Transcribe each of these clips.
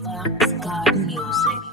VoxGad Music.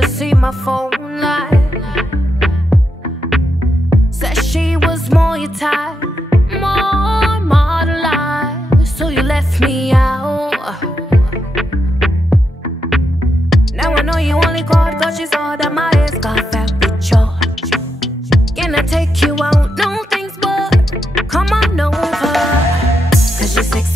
to see my phone light. Said she was more your type. But saw all that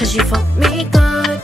Cause you fucked me good.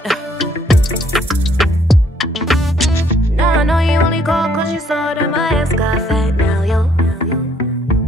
Now I know you only call cause you saw that my ass got fat. Now yo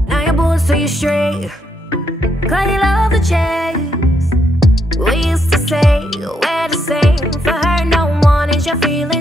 Now your boys so you straight. Cause you love the chase We used to say, we're the same. For her no one is your feeling.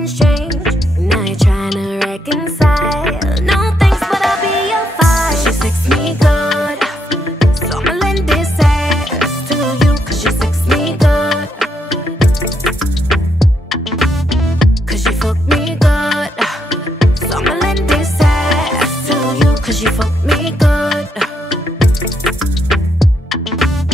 Cause you fucked me good.